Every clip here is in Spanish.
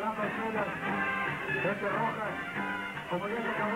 regalando chelas, gente roja, como ya se acabó.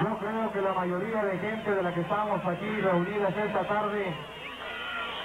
Yo creo que la mayoría de gente de la que estamos aquí reunidas esta tarde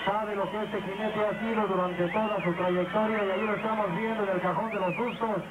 sabe lo que este jinete ha sido durante toda su trayectoria y ahí lo estamos viendo en el cajón de los sustos.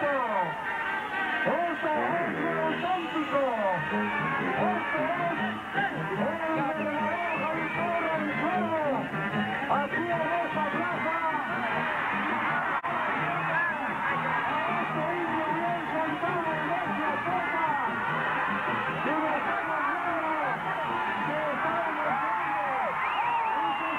Señores,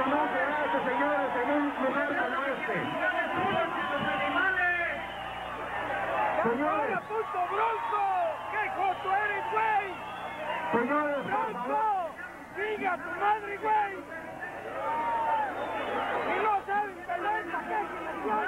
Esto no se hace, señores, en un lugar este. Señores, puto señores. ¡Sigue a tu madre, güey! ¡Y no pelear la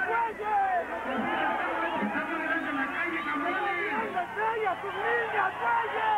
la!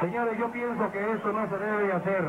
Señores, yo pienso que esto no se debe hacer.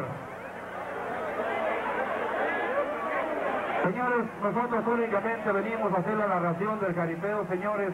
Señores, nosotros únicamente venimos a hacer la narración del caripeo, señores.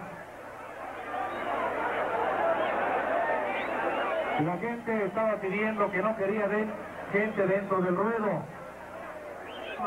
La gente estaba pidiendo que no quería den- gente dentro del ruedo.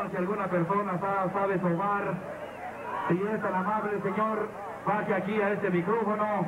Si alguna persona sa- sabe sobar, si es tan amable, señor, baje aquí a este micrófono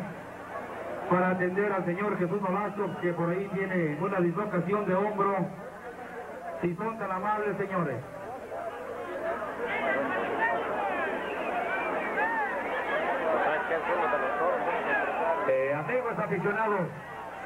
para atender al señor Jesús Nolasco, que por ahí tiene una dislocación de hombro. Si son tan amables, señores. Eh, amigos aficionados,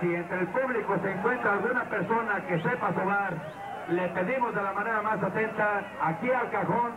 si entre el público se encuentra alguna persona que sepa sobar, le pedimos de la manera más atenta aquí al cajón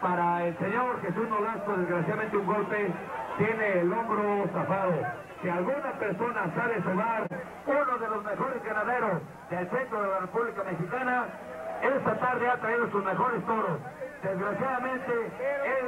para el señor Jesús Nolasco, desgraciadamente un golpe, tiene el hombro zafado. Si alguna persona sabe sobar, uno de los mejores ganaderos del centro de la República Mexicana, esta tarde ha traído sus mejores toros. Desgraciadamente, él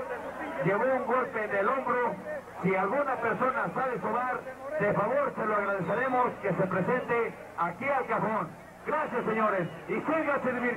llevó un golpe en el hombro. Si alguna persona sabe sobar, de favor se lo agradeceremos que se presente aquí al cajón. Gracias, señores, y siga divirtiendo.